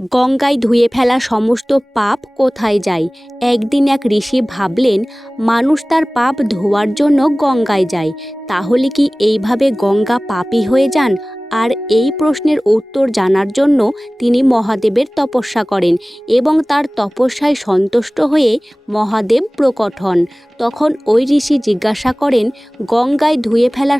গঙ্গায় ধুয়ে ফেলা সমস্ত পাপ কোথায় যায়? একদিন এক ঋষি ভাবলেন, মানুষ তার পাপ ধোয়ার জন্য গঙ্গায় যায়। তাহলে কি এইভাবে গঙ্গা পাপী হয়ে যান? আর এই প্রশ্নের উত্তর জানার জন্য তিনি মহাদেবের তপস্যা করেন এবং তার তপস্যায় সন্তুষ্ট হয়ে মহাদেব প্রকট হন। তখন ওই ঋষি জিজ্ঞাসা করেন, গঙ্গায় ধুয়ে ফেলা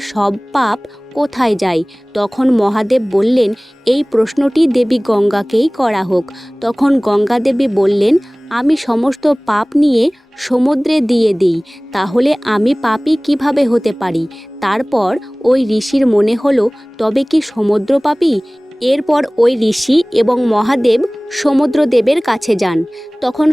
সব পাপ কোথায় যায়? তখন মহাদেব বললেন, এই প্রশ্নটি দেবী গঙ্গাকেই করা হোক। তখন গঙ্গা দেবী বললেন আমি সমস্ত পাপ নিয়ে সমুদ্রে দিয়ে দিই, তাহলে আমি পাপি কীভাবে হতে পারি? তারপর ওই ঋষির মনে হলো, তবে কি সমুদ্র পাপী? এরপর ওই ঋষি এবং মহাদেব সমুদ্রদেবের কাছে যান। তখন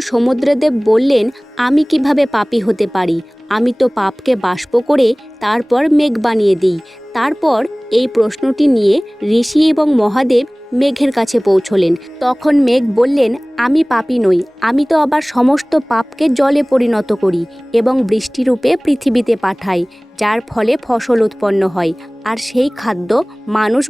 সমুদ্রদেব বললেন, আমি কীভাবে পাপী হতে পারি? আমি তো পাপকে বাষ্প করে তারপর মেঘ বানিয়ে দিই। তারপর এই প্রশ্নটি নিয়ে ঋষি এবং মহাদেব মেঘের কাছে পৌঁছলেন। তখন মেঘ বললেন, আমি পাপী নই, আমি তো আবার সমস্ত পাপকে জলে পরিণত করি এবং বৃষ্টিরূপে পৃথিবীতে পাঠাই, যার ফলে ফসল উৎপন্ন হয়, আর সেই খাদ্য মানুষ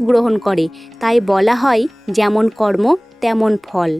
গ্রহণ করে। তাই বলা হয়, যেমন কর্ম, তেমন ফল।